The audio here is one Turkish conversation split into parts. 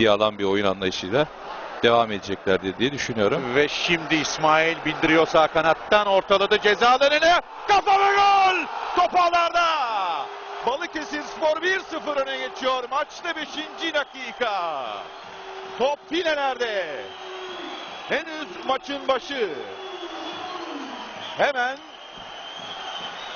ciddiye alan bir oyun anlayışıyla devam edeceklerdir diye düşünüyorum. Ve şimdi İsmail bindiriyor sağ kanattan ortaladı ceza alanını. Kafa gol! Top ağlarda. Balıkesir Spor 1-0 öne geçiyor. Maçta 5. dakika. Top filelerde. Henüz maçın başı. Hemen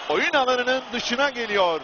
oyun alanının dışına geliyor.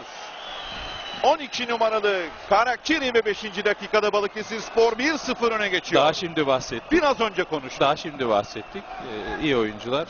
12 numaralı Karakiri ve 5. dakikada Balıkesir Spor 1-0 öne geçiyor. Daha şimdi bahsettik. Biraz önce konuştuk. Daha şimdi bahsettik. Ee, iyi oyuncular.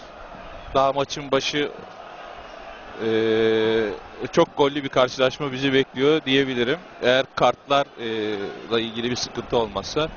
Daha maçın başı ee, çok gollü bir karşılaşma bizi bekliyor diyebilirim. Eğer kartlarla ilgili bir sıkıntı olmazsa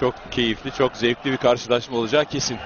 çok keyifli, çok zevkli bir karşılaşma olacağı kesin.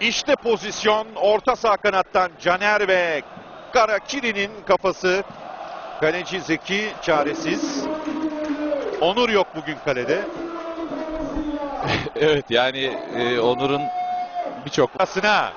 İşte pozisyon orta sağ kanattan Caner ve Karakiri'nin kafası. Kaleci Zeki çaresiz. Onur yok bugün kalede. evet yani ee, Onur'un birçok Kasına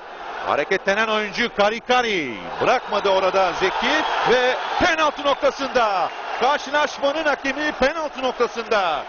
hareketlenen oyuncu Karikari bırakmadı orada Zeki ve penaltı noktasında karşılaşmanın hakemi penaltı noktasında.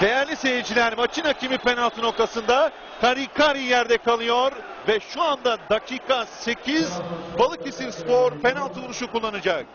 Değerli seyirciler maçın hakemi penaltı noktasında Karikari yerde kalıyor ve şu anda dakika 8 Balıkesir Spor penaltı vuruşu kullanacak.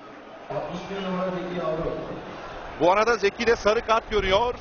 Bu arada Zeki de sarı kart görüyor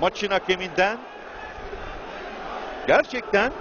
maçın hakeminden. Gerçekten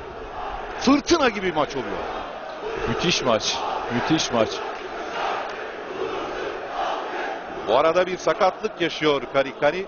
fırtına gibi maç oluyor. müthiş maç. Müthiş maç. Bu arada bir sakatlık yaşıyor Karikari.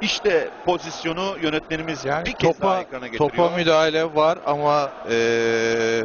İşte pozisyonu yönetmenimiz Yani bir kez daha topa, ekrana getiriyor. topa müdahale var ama eee,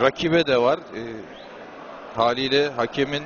rakibe de var. Eee, haliyle hakemin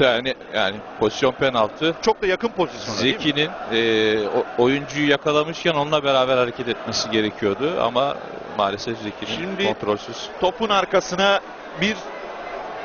Yani, yani pozisyon penaltı. Çok da yakın pozisyon. Zeki'nin e, o- oyuncuyu yakalamışken onunla beraber hareket etmesi gerekiyordu ama maalesef Zeki'nin Şimdi- kontrolsüz. Topun arkasına bir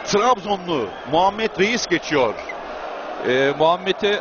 Trabzonlu Muhammed Reis geçiyor. E, Muhammed'e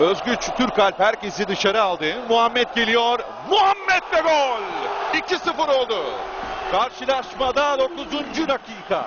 Özgüç Türkalp herkesi dışarı aldı. Muhammed geliyor. Muhammed ve gol. 2-0 oldu. Karşılaşmada 9. dakika.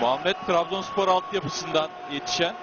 Muhammed Trabzonspor altyapısından yetişen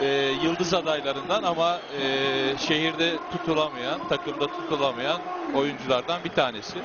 e, yıldız adaylarından ama e, şehirde tutulamayan, takımda tutulamayan oyunculardan bir tanesi.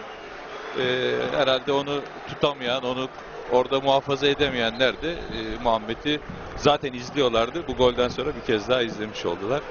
E, herhalde onu tutamayan, onu orada muhafaza edemeyenler de e, Muhammed'i zaten izliyorlardı. Bu golden sonra bir kez daha izlemiş oldular.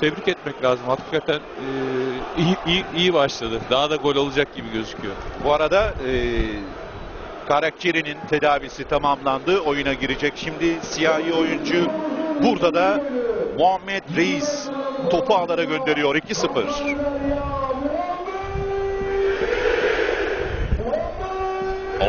Tebrik etmek lazım. Hakikaten e, iyi, iyi, iyi başladı. Daha da gol olacak gibi gözüküyor. Bu arada e, Karakçeri'nin tedavisi tamamlandı. Oyuna girecek. Şimdi siyahi oyuncu burada da Muhammed Reis topu ağlara gönderiyor. 2-0.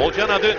Olcan adı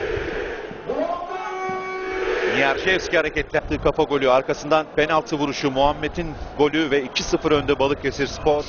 Niyarşevski hareketli kafa golü arkasından penaltı vuruşu Muhammed'in golü ve 2-0 önde Balıkesir Spor.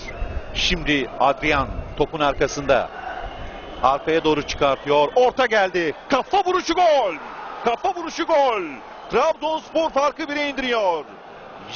Şimdi Adrian topun arkasında Arkaya doğru çıkartıyor. Orta geldi. Kafa vuruşu gol. Kafa vuruşu gol. Trabzonspor farkı bire indiriyor.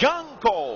Yanko.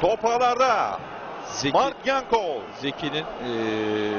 Top ağlarda. Zeki, Mark Yanko. Zeki'nin eee,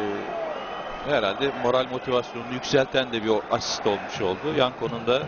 herhalde moral motivasyonunu yükselten de bir asist olmuş oldu. Yanko'nun da eee,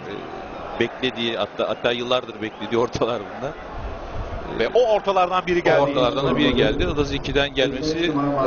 beklediği hatta hatta yıllardır beklediği ortalar bunlar. Ve o ortalardan biri O geldi. ortalardan da biri geldi. O da Zeki'den gelmesi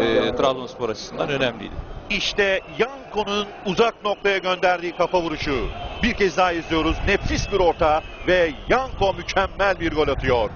eee Trabzonspor açısından önemliydi. İşte Yanko'nun uzak noktaya gönderdiği kafa vuruşu. Bir kez daha izliyoruz. Nefis bir orta ve Yanko mükemmel bir gol atıyor.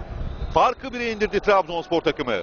Farkı bire indirdi Trabzonspor takımı.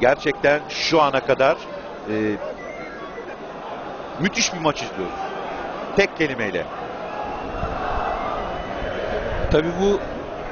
Gerçekten şu ana kadar e, müthiş bir maç izliyoruz. Tek kelimeyle. Tabii bu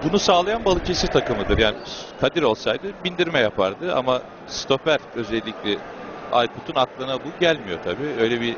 bunu sağlayan Balıkesir takımıdır. Yani Kadir olsaydı bindirme yapardı ama stoper özellikle Aykut'un aklına bu gelmiyor tabii. Öyle bir e,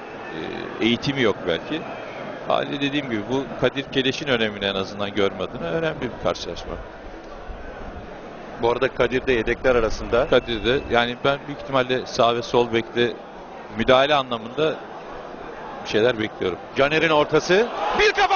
eğitimi yok belki. Hali dediğim gibi bu Kadir Keleş'in önemini en azından görme adına önemli bir karşılaşma. Bu arada Kadir'de yedekler arasında. Kadir de yani ben büyük ihtimalle sağ ve sol bekte müdahale anlamında bir şeyler bekliyorum. Caner'in ortası. Bir kafa!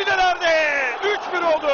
Top filelerde! 3-1 oldu.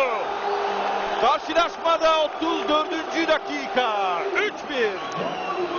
Karşılaşmada 34. dakika. 3-1.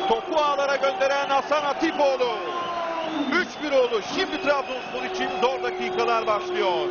Topu ağlara gönderen Hasan Atipoğlu. 3-1 oldu. Şimdi Trabzonspor için zor dakika. dakikalar başlıyor.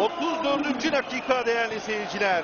34. dakika değerli seyirciler.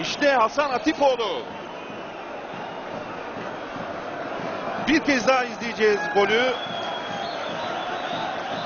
İşte Hasan Atipoğlu. Bir kez daha izleyeceğiz golü.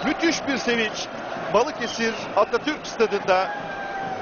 Müthiş bir sevinç. Balıkesir Atatürk Stadında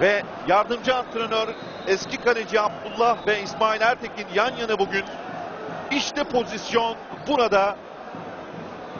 ve yardımcı antrenör eski kaleci Abdullah ve İsmail Ertekin yan yana bugün. İşte pozisyon burada.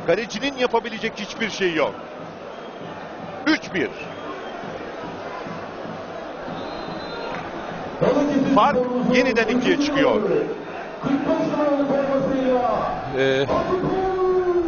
Kalecinin yapabilecek hiçbir şey yok. 3-1. Fark yeniden ikiye çıkıyor. Ee,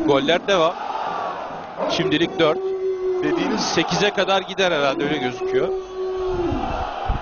goller devam. Şimdilik 4. Dediğiniz 8'e kadar gider herhalde öyle gözüküyor.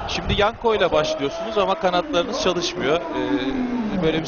Şimdi Yanko ile başlıyorsunuz ama kanatlarınız çalışmıyor. Ee, böyle bir